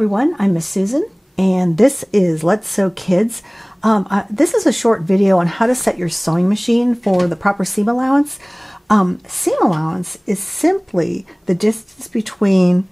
everyone, I'm Miss Susan, and this is Let's Sew Kids. Um, this is a short video on how to set your sewing machine for the proper seam allowance. Um, seam allowance is simply the distance between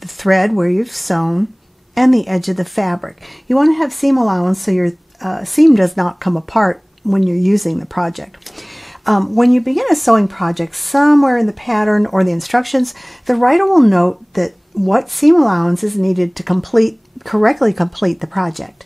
the thread where you've sewn and the edge of the fabric. You want to have seam allowance so your uh, seam does not come apart when you're using the project. Um, when you begin a sewing project, somewhere in the pattern or the instructions, the writer will note that what seam allowance is needed to complete correctly complete the project.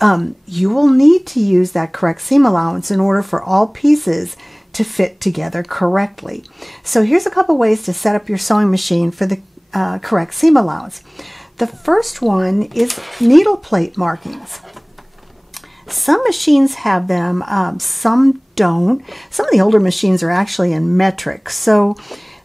Um, you will need to use that correct seam allowance in order for all pieces to fit together correctly. So here's a couple ways to set up your sewing machine for the uh, correct seam allowance. The first one is needle plate markings. Some machines have them, um, some don't. Some of the older machines are actually in metric. So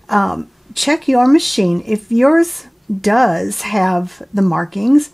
um, check your machine. If yours does have the markings.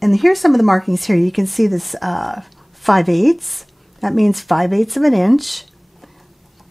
And here's some of the markings here. You can see this uh, 5 eighths. That means 5 eighths of an inch.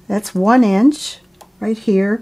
That's 1 inch right here.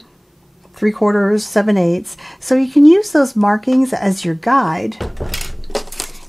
3 quarters, 7 eighths. So you can use those markings as your guide.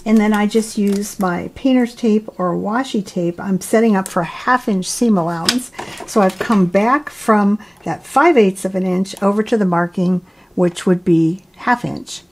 And then I just use my painter's tape or washi tape. I'm setting up for a half inch seam allowance. So I've come back from that 5 eighths of an inch over to the marking which would be half inch.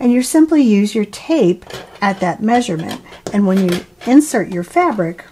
And you simply use your tape at that measurement. And when you insert your fabric,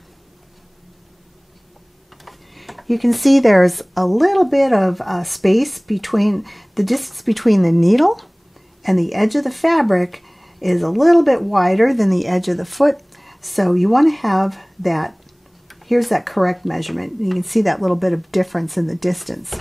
you can see there's a little bit of uh, space between the distance between the needle and the edge of the fabric is a little bit wider than the edge of the foot. So you want to have that, here's that correct measurement. You can see that little bit of difference in the distance.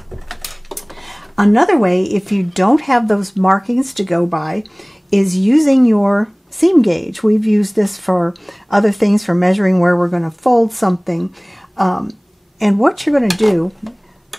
Another way, if you don't have those markings to go by, is using your seam gauge. We've used this for other things, for measuring where we're going to fold something. Um, and what you're going to do,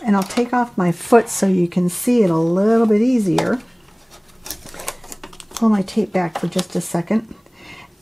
and I'll take off my foot so you can see it a little bit easier. Pull my tape back for just a second.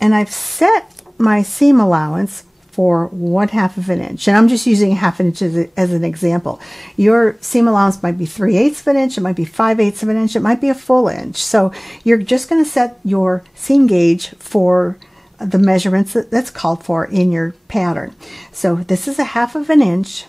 And I've set my seam allowance for one half of an inch. And I'm just using half an inch as, a, as, an example. Your seam allowance might be 3 eighths of an inch, it might be 5 eighths of an inch, it might be a full inch. So you're just going to set your seam gauge for the measurements that, that's called for in your pattern. So this is a half of an inch.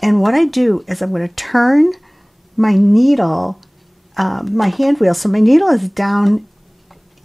And what I do is I'm going to turn my needle, um, my hand wheel, so my needle is down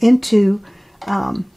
into um,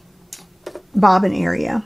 bobbin area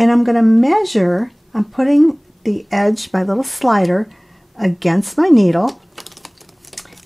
and I'm going to measure, I'm putting the edge, my little slider, against my needle.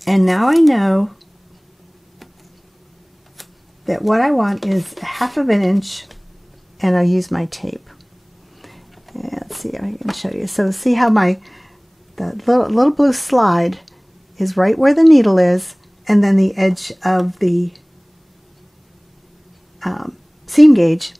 And now I know that what I want is half of an inch and I'll use my tape. And let's see if I can show you. So see how my the little, little blue slide is right where the needle is and then the edge of the um, seam gauge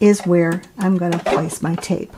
is where I'm going to place my tape.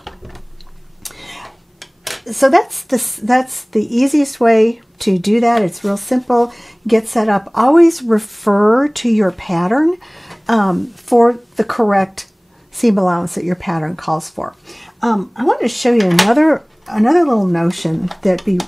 So that's the, that's the easiest way to do that. It's real simple. Get set up. Always refer to your pattern um, for the correct seam allowance that your pattern calls for. Um, I want to show you another another little notion that would be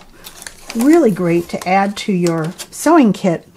really great to add to your sewing kit,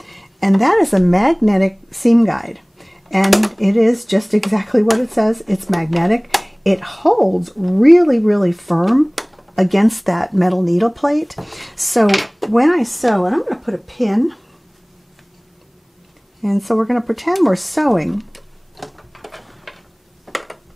and that is a magnetic seam guide and it is just exactly what it says. It's magnetic. It holds really, really firm against that metal needle plate. So when I sew, and I'm going to put a pin, and so we're going to pretend we're sewing.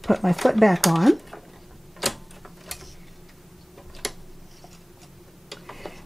Put my foot back on.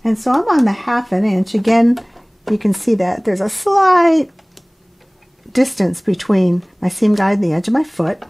And so I'm on the half an inch. Again, you can see that there's a slight distance between my seam guide and the edge of my foot.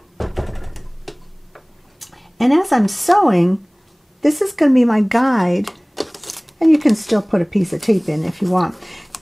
And as I'm sewing, this is going to be my guide, and you can still put a piece of tape in if you want.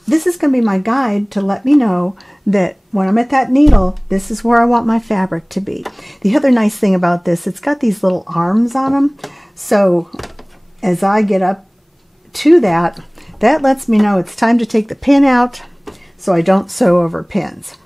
This is going to be my guide to let me know that when I'm at that needle, this is where I want my fabric to be. The other nice thing about this, it's got these little arms on them. So as I get up to that, that lets me know it's time to take the pin out so I don't sew over pins.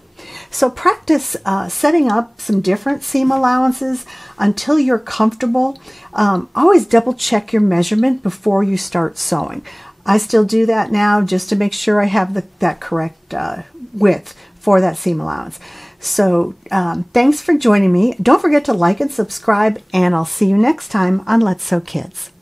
So practice uh, setting up some different seam allowances until you're comfortable. Um, always double check your measurement before you start sewing. I still do that now just to make sure I have the, that correct uh, width for that seam allowance. So um, thanks for joining me. Don't forget to like and subscribe, and I'll see you next time on Let's Sew Kids.